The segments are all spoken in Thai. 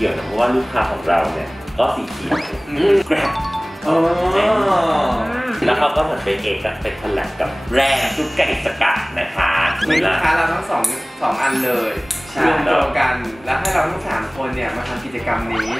เราใส่สีเขียวเนี่ยเพราะว่าลูกค้าของเราเนี่ยก็สีเขียว Grab อ๋อแล้วเขาก็เหมือนเป็นเอ็กซ์กับเป็น collab กับแบรนด์ซุปไก่สกัดนะคะมีลูกค้าเราทั้งสองสองอันเลยใช่รวมตัวกันแล้วให้เราทั้งสามคนเนี่ยมาทำกิจกรรมนี้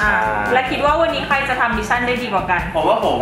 อ่าและคิดว่าวันนี้ใครจะทำ mission ได้ดีกว่ากัน ผมว่าผม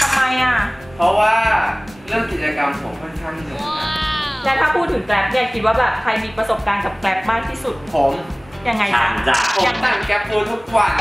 ทำไมอะ เพราะว่าเรื่องกิจกรรมผมค่อนข้างเหนื่อยนะและถ้าพูดถึง Grab เนี่ยคิดว่าแบบใครมีประสบการณ์กับ Grab มากที่สุดผม ยังไงฉัจ๊ะนจ้ะผมตั้งแก๊ปฟูดทุกวัน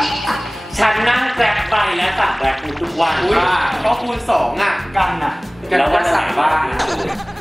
ฉันนั่งแกร็บไปแล้วสั่งแกร็บทุกวันอุ้ยเพราะคูณสองอะกันอะกันแล้วก็วันไหนสั่งบ้าบ้าง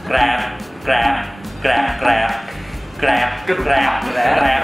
แกร็บแกร็บแกร็บแกร็บแกร็บแกร็บแกร็บแกร็บ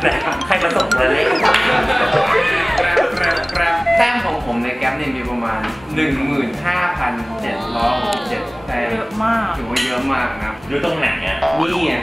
แกร็บใครประสบมาเลย แกร็บแกร็บแกร็บแต้มของผมในแก๊ปเนี่ยมีประมาณ 15,767แต้มเยอะมาก ถือว่าเยอะมากนะ อยู่ตรงไหนอะ นี่ไง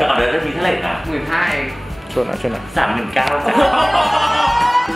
ก่อนเดือนมีเท่าไหร่นะหมื่นห้าเองช่วยหน่อยช่วยหน่อยสามหมื่นเก้าจ้ะ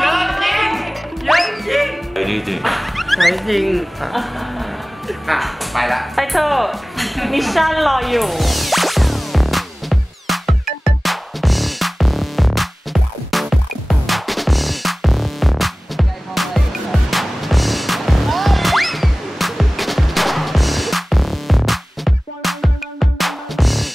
เยอะจริงเยอะจริงเออดีจริงใช่จริงอะไปละ ไปเถอะมิชชั่นรออยู่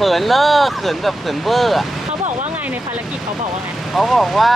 เขินเลิกเขินแบบเขินเวอร์อะเขาบอกว่าไงในภารกิจเขาบอกว่าไงเขาบอกว่า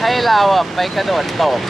ให้เราอะไปกระโดดตบ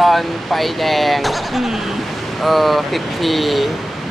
ตอนไฟแดง อืมเออสิบที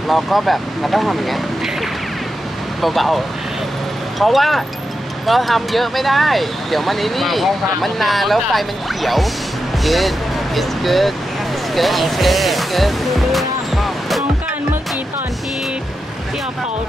เราก็แบบเราก็ทำอย่างเงี้ยเบาๆเพราะว่าเราทำเยอะไม่ได้ เดี๋ยวมันไอ้นี่มันนานแล้วไฟมันเขียว good it's good it's good it's good it's good น้องการเมื่อกี้ตอนที่ที่เอาเขาทำภ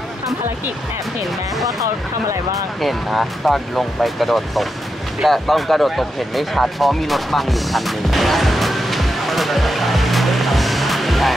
าร กิจแอบเห็นไหมว่าเขาทำอะไรบ้าง เห็นนะตอนลงไปกระโดดตบแต่ตอนกระโดดตบเห็นไม่ชัดเพราะมีรถบังอยู่คันหนึ่งใช่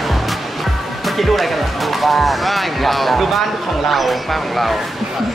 เมื่อกี้ดูอะไรกันเหรอดูบ้านบ้านของอยากเราได้ดูบ้านของเรา บ้านของเรา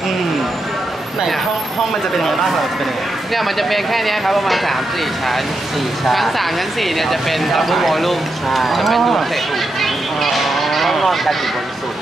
อืมไหนห้องห้องมันจะเป็นยังไงบ้านของเราจะเป็นยังไงเนี่ยมันจะเป็นแค่เนี้ยครับประมาณ 3 4 ชั้น สี่ชั้นชั้น3ชั้น4เนี่ยจะเป็นดับเบิลวอลลุ่มใช่จะเป็นดูเตะห้องนอนกันอยู่บนสุด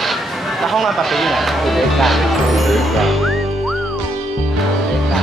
แล้วห้องนอนปาร์ตี้อยู่ไหนอยู่ด้วยกันอยู่ด้วยกัน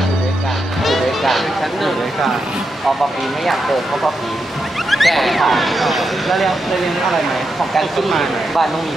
อยู่ด้วยกันอยู่ด้วยกันชั้นหนึ่งด้วยกันพอปอปีไม่อยากเดินเขาปอปีแก่แล้วเลี้ยงเลี้ยงอะไรไหมของการขึ้นมาบ้านต้องมี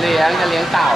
เลี้ยงจะเลี้ยงเต่า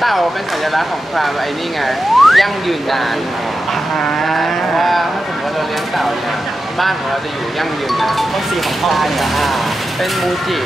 เต่าเป็นสัญลักษณ์ของความไอ้นี่ไง ยั่งยืนนานอาเพราะว่าถ้าสมมติว่าเราเลี้ยงเต่าเนี่ยบ้านของเราจะอยู่ยั่งยืนนานห้องสีของห้องเป็นยังไงเป็นมูจิ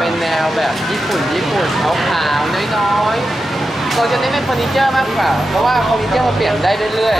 เป็นแนวแบบญี่ปุ่นญี่ปุ่นขาวๆน้อยๆเราจะเน้นเป็นเฟอร์นิเจอร์มากกว่า เพราะว่าเฟอร์นิเจอร์มันเปลี่ยนได้เรื่อย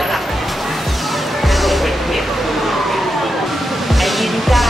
ไอ้ยินจ้า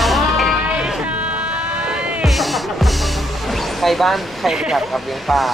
ใครบ้านใครอยากกับเลี้ยงปลา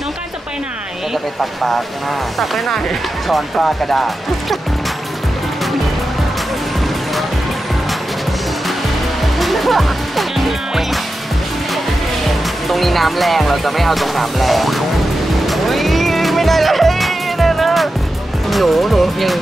น้องการจะไปไหน ก็จะไปตักปลาข้างหน้า ตักไปไหนช้อนปลากระดาษำแรงเราจะไม่เอาตรงน้ำแรงอุ้ยไม่ได้เลยไม่ได้เลยหนูหนูยัง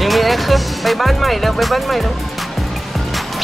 ยังมีไอ้คือไปบ้านใหม่เร็วไปบ้านใหม่เร็ว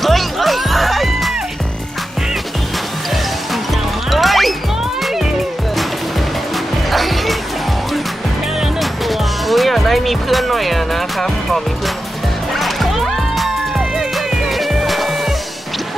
เฮ้ยเฮ้ยเฮ้ยจังมากเฮ้ยเฮ้ยได้แล้วหนึ่งตัวอุ้ยอยากได้มีเพื่อนหน่อยอะนะครับขอมีเพื่อน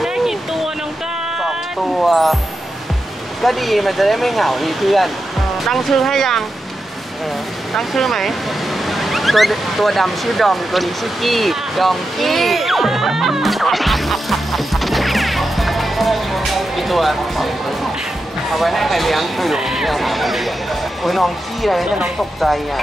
ได้กี่ตัวน้องการสองตัว ก็ดีมันจะได้ไม่เหงามีเพื่อนตั้งชื่อให้ยังเออตั้งชื่อไหม ตัวตัวดำชื่อดอมตัวนี้ชื่อกี้ ดอมกี้ กี่ตัว เอาไว้ให้ใครเลี้ยงไม่รู้ไม่เอามาเลี้ยงโอ้ยน้องขี้อะไรเนี่ยน้องตกใจอะ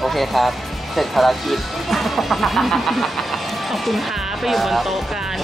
โอเคครับ เสร็จภารกิจ ขอบคุณค่ะไปอยู่บนโต๊ะกัน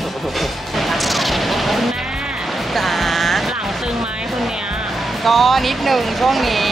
ก็นิดหนึ่งช่วงนี้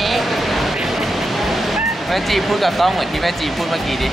ๆแม่จีพูดกับต้องเหมือนที่แม่จีพูดเมื่อกี้ดิ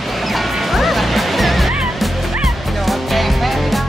โดนแกล้งแม่ไม่ได้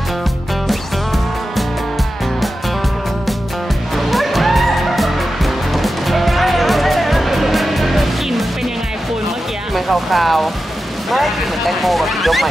กลิ่นมันเป็นยังไงคุณเมื่อกี้มันคาวๆไม่เหมือนแตงโมกับสีดมใหม่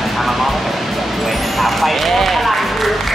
เป็นกันนะคะมามอบให้กับทุกคนด้วยนะคะไปพลังยูเซ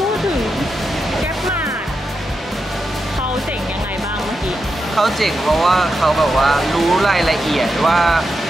พูดถึงแก๊ปมาดเขาเจ๋งยังไงบ้างเมื่อกี้เขาเจ๋งเพราะว่าเขาแบบว่ารู้รายละเอียดว่า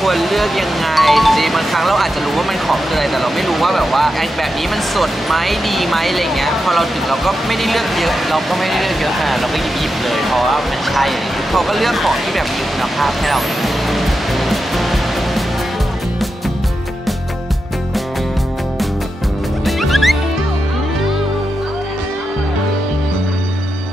ควรเลือกยังไงจริงๆบางครั้งเราอาจจะรู้ว่ามันของคืออะไรแต่เราไม่รู้ว่าแบบว่าไอ้แบบนี้มันสดไหมดีไหมอะไรเงี้ยพอเราถึงเราก็ไม่ได้เลือกเยอะ เราก็ไม่ได้เลือกเยอะขนาดเราก็หยิบหยิบๆเลย เพราะว่ามันใช่อะไรอย่างเงี้ยเขาก็เลือกของที่แบบมีคุณภาพให้เรา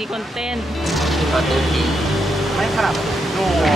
มีคนเต้นไม่ครับหนูอะ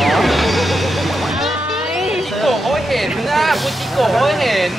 ไรจิโกะเขาเห็นนะคุณจิโกะเขาเห็น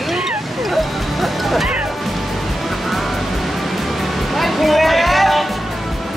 ไม่คุย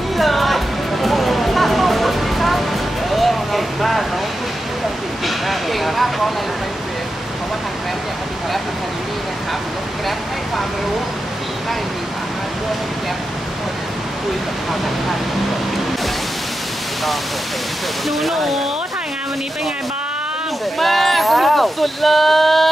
นี่เลยเก่งมากน้องพูดพูดคำจริงๆมากเลยเก่งครับมากเพราะอะไรรู้ไหมคุณเวฟเพราะว่าทางแกร็บเนี่ยเขาเป็นแกร็บเป็นคานิมี่นะครับรถแกร็บให้ความรู้ดีไม่ดีสามารถช่วยให้แกร็บทุกคนเนี่ย คุยกับชาวต่างชาติหนูหนูถ่ายงานวันนี้เป็นไงบ้างมากสนุกสุดๆเล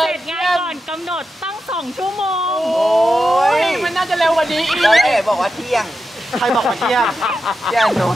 เสยร็จงานก่อนกำหนดตั้งสองชั่วโมง โอ้ยมันน่าจะเร็วกว่านี้อีกเราเอ๋บอกว่าเที่ยง ใครบอกว่าเที่ยงเที่ยงหนู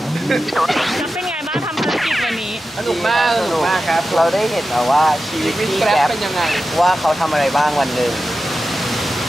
แล้วเป็นไงบ้างทำภารกิจวันนี้ สนุกมากสนุกมากครับ เราได้เห็นแล้วว่าชีชีวิตวิตพี่แกร็บแก๊ปเป็นยังไง ว่าเขาทำอะไรบ้างวันหนึ่ง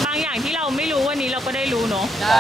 บางอย่างที่เราไม่รู้วันนี้ เราก็ได้รู้เนาะใช่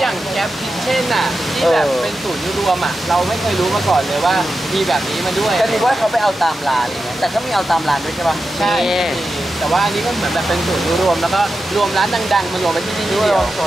อย่างแกร็บคิทเช่นอะ ที่แบบเออเป็นศูนย์รวมอะ เราไม่เคยรู้มาก่อนเลยว่ามีแบบนี้มาด้วยก็นึกว่าเขาไปเอาตามร้านอะไรเงี้ยแต่ก็มีเอาตามร้านด้วยใช่ปะใช่มีแต่ว่าอันนี้ก็เหมือนแบบเป็นศูนย์รวมแล้วก็รวมร้านดังๆมารวมไว้ที่นี่เดียวโ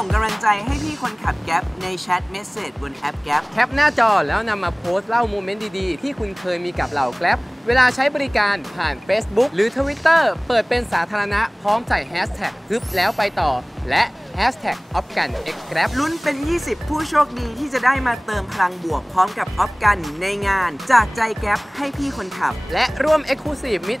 ส่งกำลังใจให้พี่คนขับ Grab ใน chat message บนแอป Grab แคปหน้าจอแล้วนำมาโพสต์เล่า moment ดีๆ ที่คุณเคยมีกับเหล่า Grab เวลาใช้บริการผ่าน Facebook หรือ Twitter เปิดเป็นสาธารณะพร้อมใส่แฮชแท็กฮึบแล้วไปต่อ และแฮชแท็กออฟกัน x Grab ลุ้นเป็น 20 ผู้โชคดีที่จะได้มาเติมพลังบวกพร้อมกับออฟกันในงาน จากใจ Grab ให้พี่คนขับ และร่วม Exclusive Meet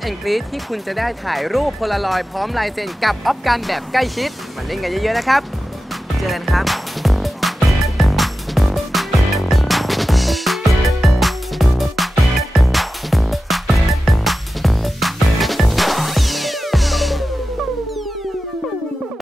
and Greet ที่คุณจะได้ถ่ายรูปโพลารอยด์พร้อมลายเซ็นกับออฟกันแบบใกล้ชิด มาเล่นกันเยอะๆนะครับ เจอกันครับ